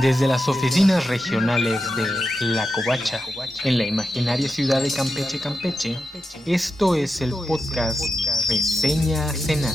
Desde las oficinas regionales de La Covacha, en la imaginaria ciudad de Campeche, Campeche, esto es el podcast Reseña Cenada.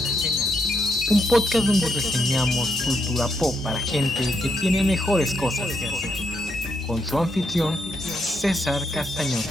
Un podcast donde reseñamos cultura pop para gente que tiene mejores cosas que hacer. Con su anfitrión, César Castañón.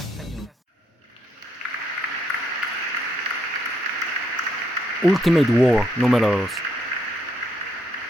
Ultimate War número 2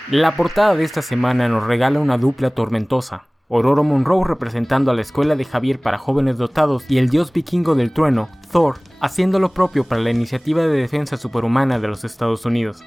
la portada de esta semana nos regala una dupla tormentosa. Aurora Monroe representando a la escuela de Javier para jóvenes dotados y el dios vikingo del trueno, Thor, haciendo lo propio para la iniciativa de defensa superhumana de los Estados Unidos.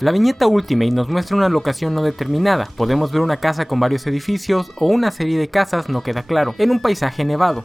La viñeta Ultimate nos muestra una locación no determinada, podemos ver una casa con varios edificios o una serie de casas, no queda claro, en un paisaje nevado.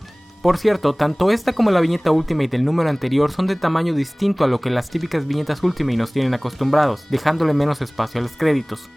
Por cierto, tanto esta como la viñeta Ultimate del número anterior son de tamaño distinto a lo que las típicas viñetas Ultimate nos tienen acostumbrados, dejándole menos espacio a los créditos.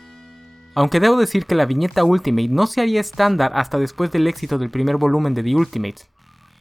Aunque debo decir que la viñeta Ultimate no se haría estándar hasta después del éxito del primer volumen de The Ultimates.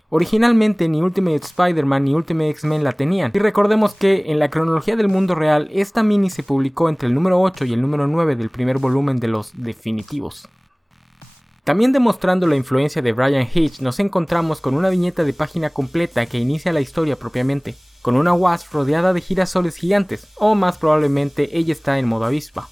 Originalmente ni Ultimate Spider-Man ni Ultimate X-Men la tenían, y recordemos que en la cronología del mundo real esta mini se publicó entre el número 8 y el número 9 del primer volumen de los definitivos. También demostrando la influencia de Brian Hitch, nos encontramos con una viñeta de página completa que inicia la historia propiamente, con una Wasp rodeada de girasoles gigantes, o más probablemente ella está en modo avispa.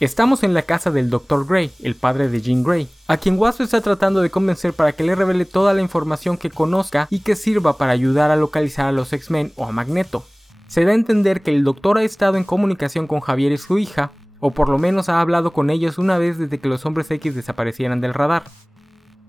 Estamos en la casa del Dr. Gray, el padre de Jean Grey, a quien Wasp está tratando de convencer para que le revele toda la información que conozca y que sirva para ayudar a localizar a los X-Men o a Magneto. Se da a entender que el doctor ha estado en comunicación con Javier y su hija, o por lo menos ha hablado con ellos una vez desde que los hombres X desaparecieran del radar.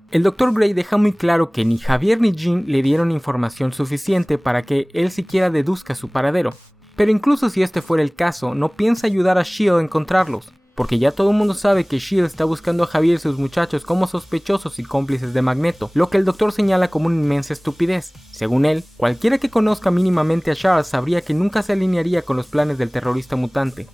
El Dr. Gray deja muy claro que ni Javier ni Jean le dieron información suficiente para que él siquiera deduzca su paradero, pero incluso si este fuera el caso, no piensa ayudar a Shield a encontrarlos, porque ya todo el mundo sabe que Shield está buscando a Javier y sus muchachos como sospechosos y cómplices de Magneto, lo que el doctor señala como una inmensa estupidez. Según él, cualquiera que conozca mínimamente a Charles sabría que nunca se alinearía con los planes del terrorista mutante,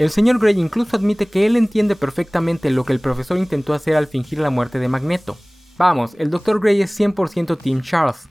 el señor Grey incluso admite que él entiende perfectamente lo que el profesor intentó hacer al fingir la muerte de Magneto. Vamos, el Dr. Grey es 100% Team Charles.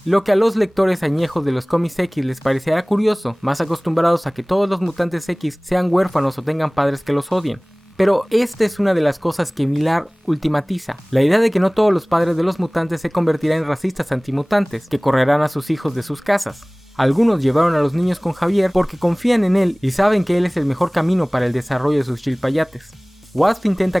Lo que a los lectores añejos de los cómics X les parecerá curioso, más acostumbrados a que todos los mutantes X sean huérfanos o tengan padres que los odien. Pero esta es una de las cosas que Millar ultimatiza, la idea de que no todos los padres de los mutantes se convertirán en racistas antimutantes, que correrán a sus hijos de sus casas. Algunos llevaron a los niños con Javier porque confían en él y saben que él es el mejor camino para el desarrollo de sus chilpayates. Wasp intenta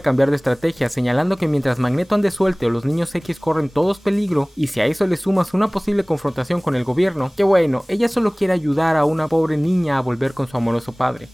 cambiar de estrategia señalando que mientras Magneto ande suelte los niños X corren todos peligro y si a eso le sumas una posible confrontación con el gobierno, que bueno, ella solo quiere ayudar a una pobre niña a volver con su amoroso padre.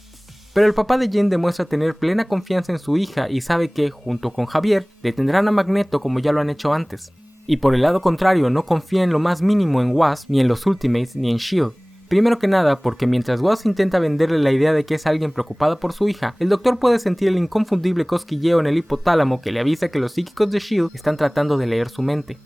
Pero el papá de Jen demuestra tener plena confianza en su hija y sabe que, junto con Javier, detendrán a Magneto como ya lo han hecho antes y por el lado contrario no confía en lo más mínimo en Wasp, ni en los Ultimates, ni en Shield. Primero que nada, porque mientras Wasp intenta venderle la idea de que es alguien preocupada por su hija, el doctor puede sentir el inconfundible cosquilleo en el hipotálamo que le avisa que los psíquicos de Shield están tratando de leer su mente.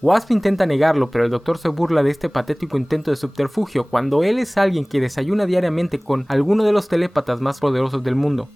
Wasp intenta negarlo, pero el doctor se burla de este patético intento de subterfugio cuando él es alguien que desayuna diariamente con alguno de los telépatas más poderosos del mundo.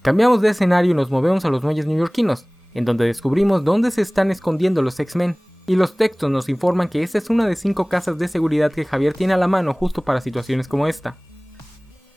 Cambiamos de escenario y nos movemos a los muelles neoyorquinos, en donde descubrimos dónde se están escondiendo los X-Men. Y los textos nos informan que esta es una de cinco casas de seguridad que Javier tiene a la mano justo para situaciones como esta.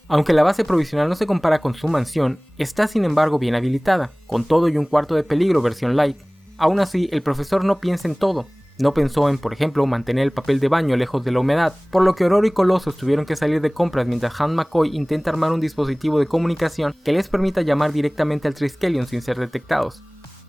Aunque la base provisional no se compara con su mansión, está sin embargo bien habilitada, con todo y un cuarto de peligro versión light. Aún así, el profesor no piensa en todo. No pensó en, por ejemplo, mantener el papel de baño lejos de la humedad, por lo que Aurora y Colossus tuvieron que salir de compras mientras Han McCoy intenta armar un dispositivo de comunicación que les permita llamar directamente al Triskelion sin ser detectados.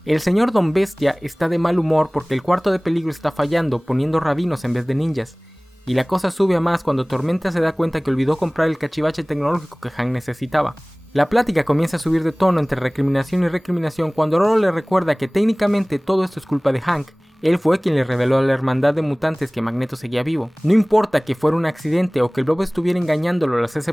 El señor Don Bestia está de mal humor porque el cuarto de peligro está fallando, poniendo rabinos en vez de ninjas. Y la cosa sube a más cuando Tormenta se da cuenta que olvidó comprar el cachivache tecnológico que Han necesitaba. La plática comienza a subir de tono entre recriminación y recriminación cuando Roro le recuerda que técnicamente todo esto es culpa de Hank. Él fue quien le reveló a la hermandad de mutantes que Magneto seguía vivo. No importa que fuera un accidente o que el Blob estuviera engañándolo al hacerse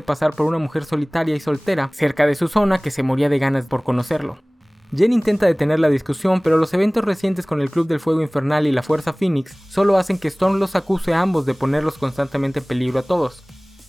pasar por una mujer solitaria y soltera cerca de su zona que se moría de ganas por conocerlo. Jen intenta detener la discusión, pero los eventos recientes con el Club del Fuego Infernal y la Fuerza Phoenix solo hacen que Storm los acuse a ambos de ponerlos constantemente en peligro a todos.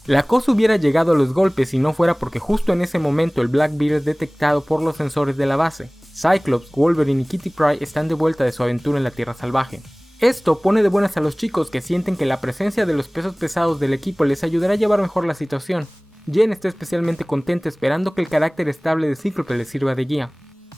La cosa hubiera llegado a los golpes si no fuera porque justo en ese momento el Blackbeard es detectado por los sensores de la base. Cyclops, Wolverine y Kitty Pryde están de vuelta de su aventura en la Tierra Salvaje. Esto pone de buenas a los chicos que sienten que la presencia de los pesos pesados del equipo les ayudará a llevar mejor la situación. Jen está especialmente contenta esperando que el carácter estable de Cyclops les sirva de guía.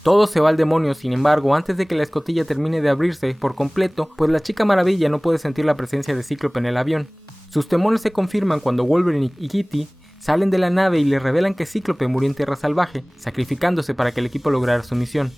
Todo se va al demonio, sin embargo, antes de que la escotilla termine de abrirse por completo, pues la chica maravilla no puede sentir la presencia de Cíclope en el avión. Sus temores se confirman cuando Wolverine y Kitty salen de la nave y le revelan que Cíclope murió en Tierra Salvaje, sacrificándose para que el equipo lograra su misión.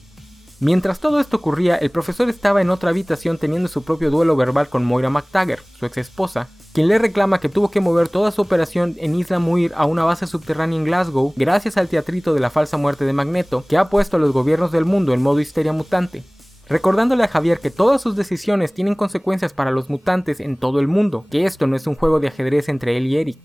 Mientras todo esto ocurría, el profesor estaba en otra habitación teniendo su propio duelo verbal con Moira McTaggart, su ex esposa, quien le reclama que tuvo que mover toda su operación en Isla Muir a una base subterránea en Glasgow gracias al teatrito de la falsa muerte de Magneto, que ha puesto a los gobiernos del mundo en modo histeria mutante. Recordándole a Javier que todas sus decisiones tienen consecuencias para los mutantes en todo el mundo, que esto no es un juego de ajedrez entre él y Eric.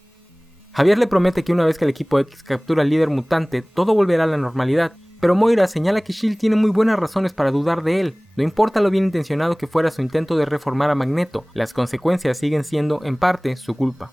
Javier le promete que una vez que el equipo X captura al líder mutante, todo volverá a la normalidad, pero Moira señala que Shield tiene muy buenas razones para dudar de él. No importa lo bien intencionado que fuera su intento de reformar a Magneto, las consecuencias siguen siendo, en parte, su culpa.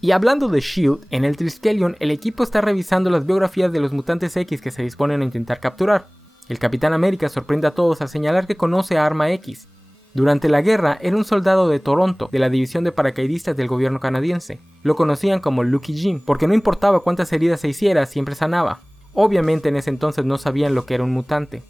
Y hablando de Shield, en el Triskelion el equipo está revisando las biografías de los mutantes X que se disponen a intentar capturar. El Capitán América sorprende a todos al señalar que conoce a Arma X. Durante la guerra era un soldado de Toronto, de la división de paracaidistas del gobierno canadiense. Lo conocían como Lucky Jim, porque no importaba cuántas heridas se hiciera, siempre sanaba. Obviamente en ese entonces no sabían lo que era un mutante.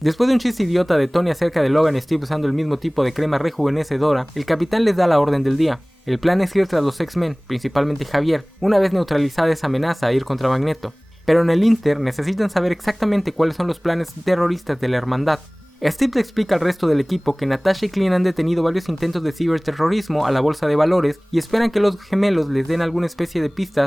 Después de un chiste idiota de Tony acerca de Logan y Steve usando el mismo tipo de crema rejuvenecedora, el capitán les da la orden del día. El plan es ir tras los X-Men, principalmente Javier, una vez neutralizada esa amenaza a ir contra Magneto. Pero en el Inter necesitan saber exactamente cuáles son los planes terroristas de la hermandad. Steve le explica al resto del equipo que Natasha y Clean han detenido varios intentos de ciberterrorismo a la bolsa de valores y esperan que los gemelos les den alguna especie de pista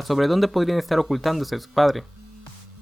sobre dónde podrían estar ocultándose su padre.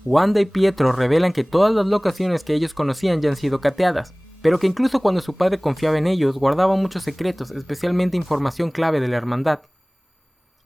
Wanda y Pietro revelan que todas las locaciones que ellos conocían ya han sido cateadas, pero que incluso cuando su padre confiaba en ellos guardaba muchos secretos, especialmente información clave de la hermandad.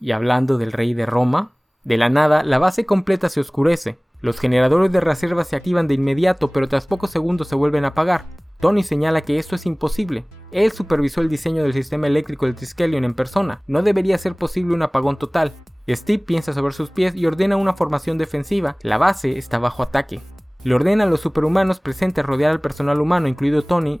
Y hablando del rey de Roma, de la nada la base completa se oscurece, los generadores de reserva se activan de inmediato pero tras pocos segundos se vuelven a apagar. Tony señala que esto es imposible. Él supervisó el diseño del sistema eléctrico del Triskelion en persona. No debería ser posible un apagón total. Steve piensa sobre sus pies y ordena una formación defensiva. La base está bajo ataque. Le ordena a los superhumanos presentes rodear al personal humano, incluido Tony,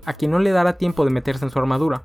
a quien no le dará tiempo de meterse en su armadura.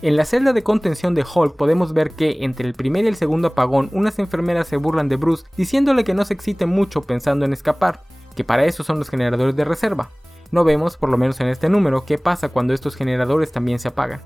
En la celda de contención de Hulk podemos ver que entre el primer y el segundo apagón unas enfermeras se burlan de Bruce diciéndole que no se excite mucho pensando en escapar, que para eso son los generadores de reserva. No vemos, por lo menos en este número, qué pasa cuando estos generadores también se apagan.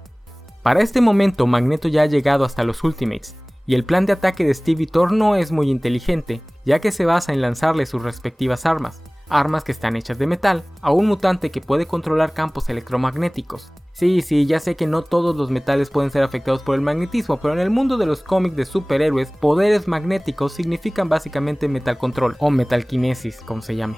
Para este momento Magneto ya ha llegado hasta los Ultimates, y el plan de ataque de Steve Thor no es muy inteligente, ya que se basa en lanzarle sus respectivas armas, armas que están hechas de metal, a un mutante que puede controlar campos electromagnéticos. Sí, sí, ya sé que no todos los metales pueden ser afectados por el magnetismo, pero en el mundo de los cómics de superhéroes, poderes magnéticos significan básicamente metal control, o metal kinesis, como se llame.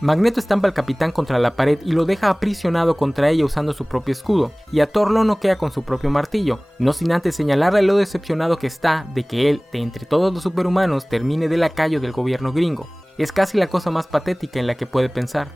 Magneto estampa al capitán contra la pared y lo deja aprisionado contra ella usando su propio escudo, y a Thor lo noquea con su propio martillo, no sin antes señalarle lo decepcionado que está de que él, de entre todos los superhumanos, termine de lacayo del gobierno gringo. Es casi la cosa más patética en la que puede pensar.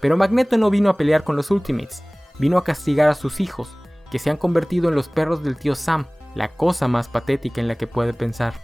Pero Magneto no vino a pelear con los Ultimates, vino a castigar a sus hijos, que se han convertido en los perros del tío Sam, la cosa más patética en la que puede pensar.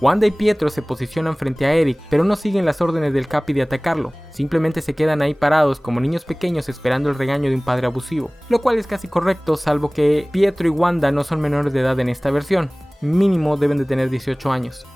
Wanda y Pietro se posicionan frente a Eric, pero no siguen las órdenes del Capi de atacarlo, simplemente se quedan ahí parados como niños pequeños esperando el regaño de un padre abusivo, lo cual es casi correcto salvo que Pietro y Wanda no son menores de edad en esta versión, mínimo deben de tener 18 años.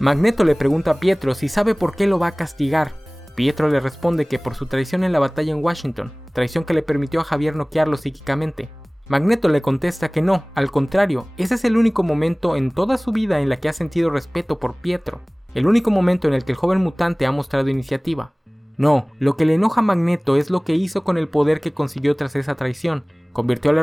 Magneto le pregunta a Pietro si sabe por qué lo va a castigar. Pietro le responde que por su traición en la batalla en Washington, traición que le permitió a Javier noquearlo psíquicamente, Magneto le contesta que no, al contrario, ese es el único momento en toda su vida en la que ha sentido respeto por Pietro, el único momento en el que el joven mutante ha mostrado iniciativa. No, lo que le enoja a Magneto es lo que hizo con el poder que consiguió tras esa traición. Convirtió a la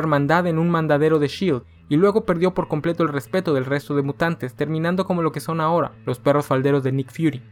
hermandad en un mandadero de Shield y luego perdió por completo el respeto del resto de mutantes, terminando como lo que son ahora, los perros falderos de Nick Fury.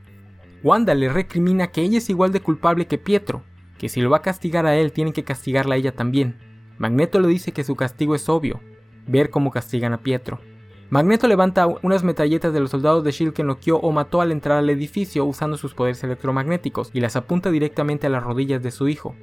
Wanda le recrimina que ella es igual de culpable que Pietro, que si lo va a castigar a él tiene que castigarla a ella también. Magneto le dice que su castigo es obvio, ver cómo castigan a Pietro. Magneto levanta unas metralletas de los soldados de Shield que noqueó o mató al entrar al edificio usando sus poderes electromagnéticos y las apunta directamente a las rodillas de su hijo.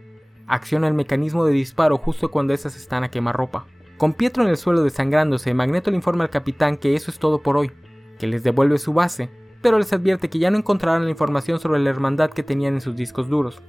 Acciona el mecanismo de disparo justo cuando estas están a quemarropa. Con Pietro en el suelo desangrándose, Magneto le informa al capitán que eso es todo por hoy, que les devuelve su base, pero les advierte que ya no encontrarán la información sobre la hermandad que tenían en sus discos duros,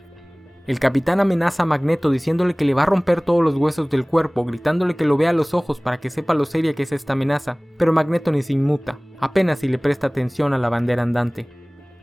el capitán amenaza a Magneto diciéndole que le va a romper todos los huesos del cuerpo, gritándole que lo vea a los ojos para que sepa lo seria que es esta amenaza, pero Magneto ni se inmuta, apenas si le presta atención a la bandera andante.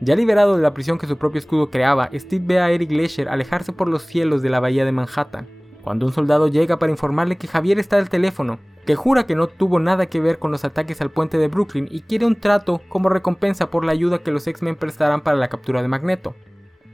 Ya liberado de la prisión que su propio escudo creaba, Steve ve a Eric Lesher alejarse por los cielos de la bahía de Manhattan, cuando un soldado llega para informarle que Javier está al teléfono, que jura que no tuvo nada que ver con los ataques al puente de Brooklyn y quiere un trato como recompensa por la ayuda que los X-Men prestarán para la captura de Magneto.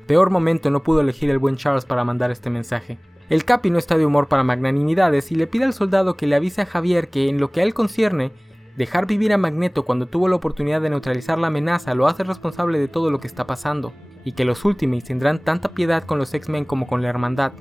Peor momento no pudo elegir el buen Charles para mandar este mensaje. El Capi no está de humor para magnanimidades y le pide al soldado que le avise a Javier que en lo que a él concierne, Dejar vivir a Magneto cuando tuvo la oportunidad de neutralizar la amenaza lo hace responsable de todo lo que está pasando, y que los Ultimates tendrán tanta piedad con los X-Men como con la Hermandad.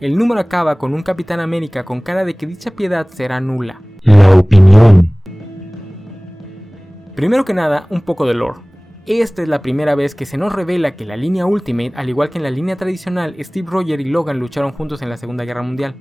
El número acaba con un Capitán América con cara de que dicha piedad será nula. La opinión. Primero que nada, un poco de lore. Esta es la primera vez que se nos revela que la línea Ultimate, al igual que en la línea tradicional, Steve Rogers y Logan lucharon juntos en la Segunda Guerra Mundial.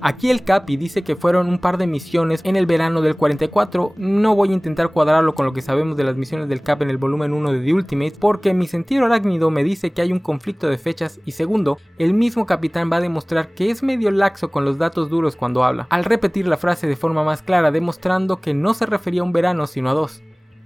Aquí el Capi dice que fueron un par de misiones en el verano del 44. No voy a intentar cuadrarlo con lo que sabemos de las misiones del Cap en el volumen 1 de The Ultimate, porque mi sentido arácnido me dice que hay un conflicto de fechas y segundo, el mismo capitán va a demostrar que es medio laxo con los datos duros cuando habla, al repetir la frase de forma más clara, demostrando que no se refería a un verano sino a dos.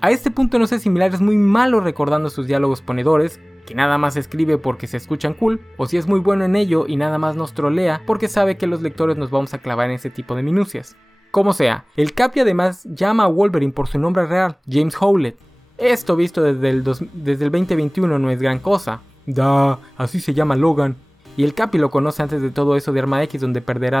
A este punto no sé si Milar es muy malo recordando sus diálogos ponedores, que nada más escribe porque se escuchan cool, o si es muy bueno en ello y nada más nos trolea porque sabe que los lectores nos vamos a clavar en ese tipo de minucias. Como sea, el Capi además llama a Wolverine por su nombre real, James Howlett. Esto visto desde el, desde el 2021 no es gran cosa. Da, así se llama Logan. Y el Capi lo conoce antes de todo eso de Arma X donde perderá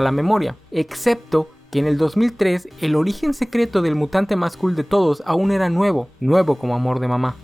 la memoria. Excepto que en el 2003 el origen secreto del mutante más cool de todos aún era nuevo, nuevo como amor de mamá.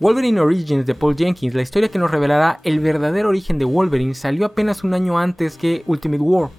Wolverine Origins de Paul Jenkins, la historia que nos revelará el verdadero origen de Wolverine, salió apenas un año antes que Ultimate War.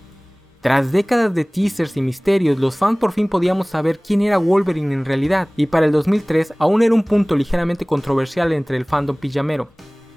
Tras décadas de teasers y misterios, los fans por fin podíamos saber quién era Wolverine en realidad, y para el 2003 aún era un punto ligeramente controversial entre el fandom pijamero.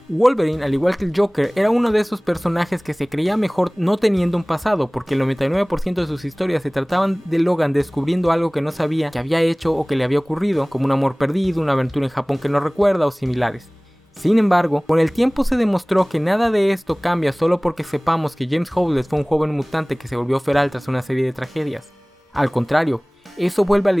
Wolverine, al igual que el Joker, era uno de esos personajes que se creía mejor no teniendo un pasado, porque el 99% de sus historias se trataban de Logan descubriendo algo que no sabía que había hecho o que le había ocurrido, como un amor perdido, una aventura en Japón que no recuerda o similares. Sin embargo, con el tiempo se demostró que nada de esto cambia solo porque sepamos que James Howlett fue un joven mutante que se volvió feral tras una serie de tragedias. Al contrario, eso vuelve a la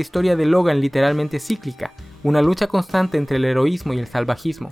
historia de Logan literalmente cíclica, una lucha constante entre el heroísmo y el salvajismo.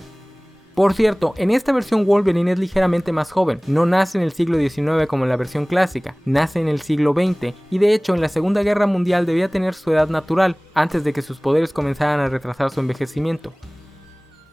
Por cierto, en esta versión Wolverine es ligeramente más joven, no nace en el siglo XIX como en la versión clásica, nace en el siglo XX y de hecho en la Segunda Guerra Mundial debía tener su edad natural antes de que sus poderes comenzaran a retrasar su envejecimiento.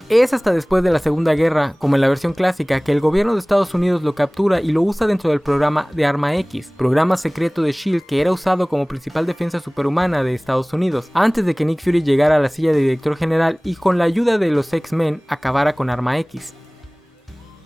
Es hasta después de la Segunda Guerra, como en la versión clásica, que el gobierno de Estados Unidos lo captura y lo usa dentro del programa de Arma X, programa secreto de SHIELD que era usado como principal defensa superhumana de Estados Unidos, antes de que Nick Fury llegara a la silla de director general y con la ayuda de los X-Men acabara con Arma X.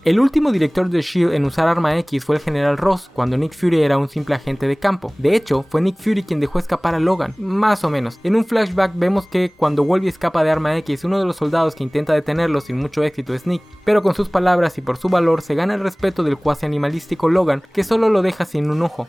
El último director de SHIELD en usar Arma X fue el general Ross, cuando Nick Fury era un simple agente de campo. De hecho, fue Nick Fury quien dejó escapar a Logan, más o menos. En un flashback vemos que cuando Wolverine escapa de Arma X, uno de los soldados que intenta detenerlo sin mucho éxito es Nick, pero con sus palabras y por su valor se gana el respeto del cuasi animalístico Logan, que solo lo deja sin un ojo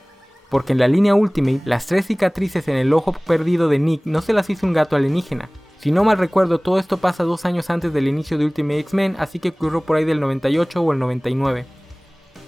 porque en la línea Ultimate las tres cicatrices en el ojo perdido de Nick no se las hizo un gato alienígena, si no mal recuerdo, todo esto pasa dos años antes del inicio de Ultimate X-Men, así que ocurrió por ahí del 98 o el 99.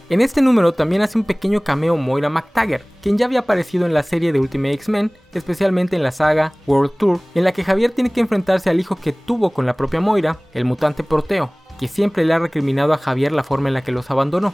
En este número también hace un pequeño cameo Moira McTaggart, quien ya había aparecido en la serie de Ultimate X-Men, especialmente en la saga World Tour, en la que Javier tiene que enfrentarse al hijo que tuvo con la propia Moira, el mutante Proteo, que siempre le ha recriminado a Javier la forma en la que los abandonó.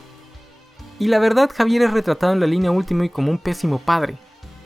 Y la verdad, Javier es retratado en la línea Ultimate como un pésimo padre,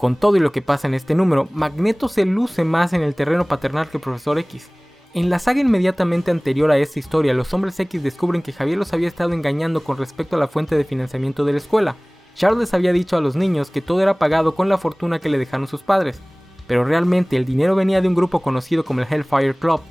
con todo y lo que pasa en este número, Magneto se luce más en el terreno paternal que el Profesor X. En la saga inmediatamente anterior a esta historia, los hombres X descubren que Javier los había estado engañando con respecto a la fuente de financiamiento de la escuela. Charles había dicho a los niños que todo era pagado con la fortuna que le dejaron sus padres, pero realmente el dinero venía de un grupo conocido como el Hellfire Club,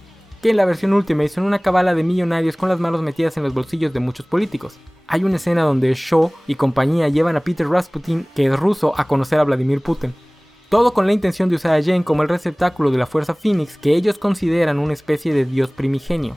que en la versión última son una cabala de millonarios con las manos metidas en los bolsillos de muchos políticos. Hay una escena donde Shaw y compañía llevan a Peter Rasputin, que es ruso, a conocer a Vladimir Putin. Todo con la intención de usar a Jane como el receptáculo de la Fuerza Phoenix que ellos consideran una especie de dios primigenio.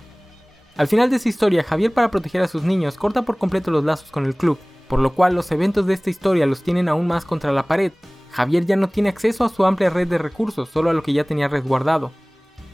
Al final de esta historia, Javier para proteger a sus niños corta por completo los lazos con el club, por lo cual los eventos de esta historia los tienen aún más contra la pared. Javier ya no tiene acceso a su amplia red de recursos, solo a lo que ya tenía resguardado.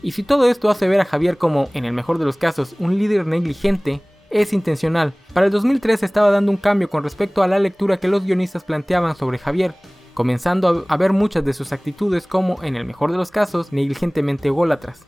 Y si todo esto hace ver a Javier como, en el mejor de los casos, un líder negligente, es intencional. Para el 2003 estaba dando un cambio con respecto a la lectura que los guionistas planteaban sobre Javier, comenzando a ver muchas de sus actitudes como, en el mejor de los casos, negligentemente ególatras.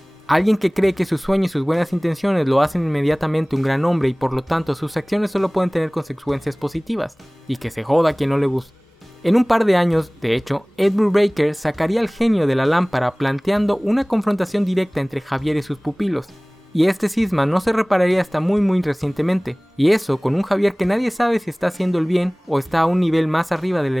Alguien que cree que sus sueños y sus buenas intenciones lo hacen inmediatamente un gran hombre y por lo tanto sus acciones solo pueden tener consecuencias positivas, y que se joda a quien no le gusta. En un par de años, de hecho, Edward Baker sacaría al genio de la lámpara planteando una confrontación directa entre Javier y sus pupilos, y este cisma no se repararía hasta muy muy recientemente, y eso con un Javier que nadie sabe si está haciendo el bien o está a un nivel más arriba de la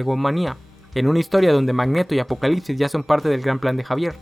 egomanía, en una historia donde Magneto y Apocalipsis ya son parte del gran plan de Javier.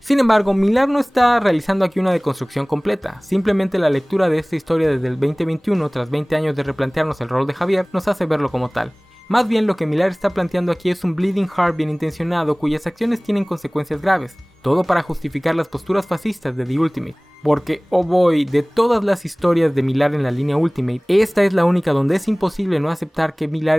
Sin embargo, Millar no está realizando aquí una deconstrucción completa, simplemente la lectura de esta historia desde el 2021, tras 20 años de replantearnos el rol de Javier, nos hace verlo como tal. Más bien lo que Millar está planteando aquí es un bleeding heart bien intencionado cuyas acciones tienen consecuencias graves, todo para justificar las posturas fascistas de The Ultimate. Porque, oh boy, de todas las historias de Millar en la línea Ultimate, esta es la única donde es imposible no aceptar que Millar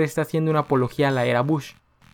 está haciendo una apología a la era Bush.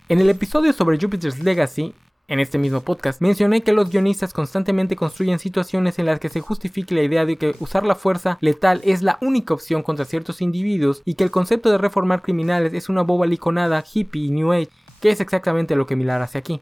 En el episodio sobre Jupiter's Legacy, en este mismo podcast, mencioné que los guionistas constantemente construyen situaciones en las que se justifique la idea de que usar la fuerza letal es la única opción contra ciertos individuos y que el concepto de reformar criminales es una boba liconada, hippie y new age, que es exactamente lo que Millar hace aquí.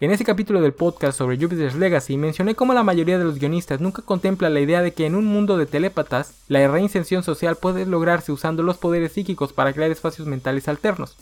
En ese capítulo del podcast sobre Jupiter's Legacy mencioné cómo la mayoría de los guionistas nunca contempla la idea de que en un mundo de telépatas, la reinserción social puede lograrse usando los poderes psíquicos para crear espacios mentales alternos.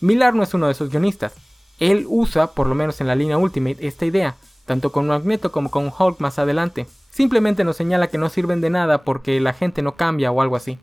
Millar no es uno de esos guionistas, él usa, por lo menos en la línea Ultimate, esta idea, tanto con Magneto como con Hulk más adelante. Simplemente nos señala que no sirven de nada porque la gente no cambia o algo así.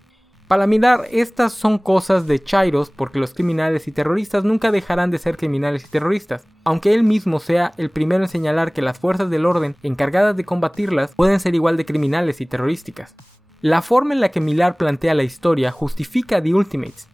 Para mirar, estas son cosas de Chairos porque los criminales y terroristas nunca dejarán de ser criminales y terroristas, aunque él mismo sea el primero en señalar que las fuerzas del orden encargadas de combatirlas pueden ser igual de criminales y terrorísticas. La forma en la que Millar plantea la historia justifica The Ultimates,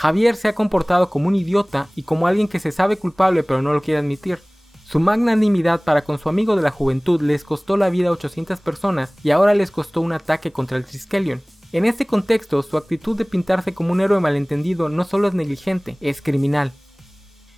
Javier se ha comportado como un idiota y como alguien que se sabe culpable pero no lo quiere admitir. Su magnanimidad para con su amigo de la juventud les costó la vida a 800 personas y ahora les costó un ataque contra el Triskelion. En este contexto, su actitud de pintarse como un héroe malentendido no solo es negligente, es criminal.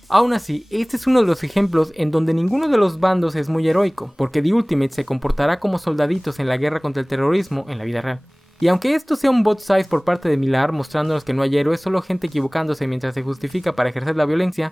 Aún así, este es uno de los ejemplos en donde ninguno de los bandos es muy heroico, porque The Ultimate se comportará como soldaditos en la guerra contra el terrorismo en la vida real. Y aunque esto sea un bot size por parte de Millar, mostrándonos que no hay héroes, solo gente equivocándose mientras se justifica para ejercer la violencia,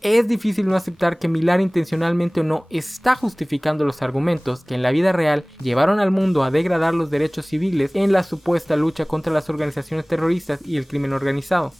es difícil no aceptar que Millar intencionalmente o no está justificando los argumentos que en la vida real llevaron al mundo a degradar los derechos civiles en la supuesta lucha contra las organizaciones terroristas y el crimen organizado.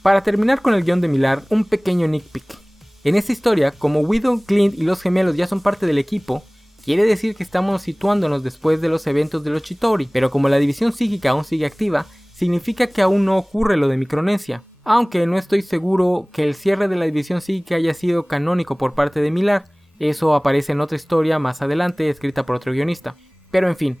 Para terminar con el guion de Millar, un pequeño nitpick. En esta historia, como Widow, Clint y los gemelos ya son parte del equipo, Quiere decir que estamos situándonos después de los eventos de los Chitori, pero como la división psíquica aún sigue activa, significa que aún no ocurre lo de Micronesia. Aunque no estoy seguro que el cierre de la división psíquica haya sido canónico por parte de Millar, eso aparece en otra historia más adelante escrita por otro guionista. Pero en fin,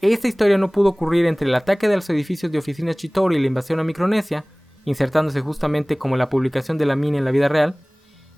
esta historia no pudo ocurrir entre el ataque de los edificios de oficinas Chitori y la invasión a Micronesia, insertándose justamente como la publicación de la mina en la vida real,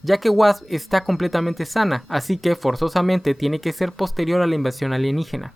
ya que Wasp está completamente sana, así que forzosamente tiene que ser posterior a la invasión alienígena.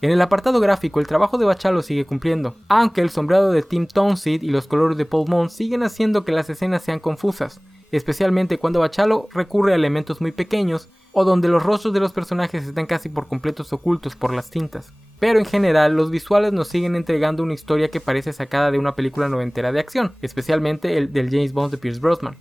En el apartado gráfico, el trabajo de Bachalo sigue cumpliendo, aunque el sombreado de Tim Townsend y los colores de Paul Mont siguen haciendo que las escenas sean confusas, especialmente cuando Bachalo recurre a elementos muy pequeños o donde los rostros de los personajes están casi por completos ocultos por las tintas. Pero en general, los visuales nos siguen entregando una historia que parece sacada de una película noventera de acción, especialmente el del James Bond de Pierce Brosnan.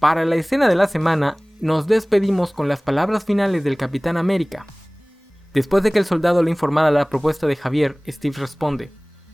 Para la escena de la semana, nos despedimos con las palabras finales del Capitán América. Después de que el soldado le informara la propuesta de Javier, Steve responde,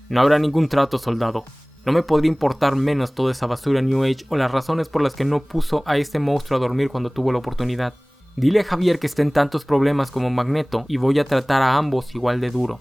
No habrá ningún trato, soldado. No me podría importar menos toda esa basura New Age o las razones por las que no puso a este monstruo a dormir cuando tuvo la oportunidad. Dile a Javier que está en tantos problemas como Magneto y voy a tratar a ambos igual de duro.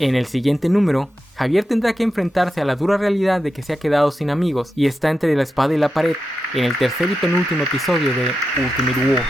En el siguiente número, Javier tendrá que enfrentarse a la dura realidad de que se ha quedado sin amigos y está entre la espada y la pared en el tercer y penúltimo episodio de Ultimate War.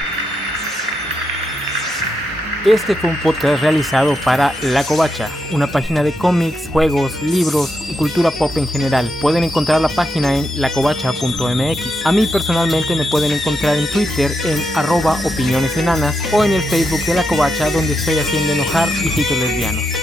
Este fue un podcast realizado para La Covacha, una página de cómics, juegos, libros y cultura pop en general. Pueden encontrar la página en lacovacha.mx. A mí personalmente me pueden encontrar en Twitter en arroba opiniones enanas o en el Facebook de La Covacha donde estoy haciendo enojar hijitos lesbianos.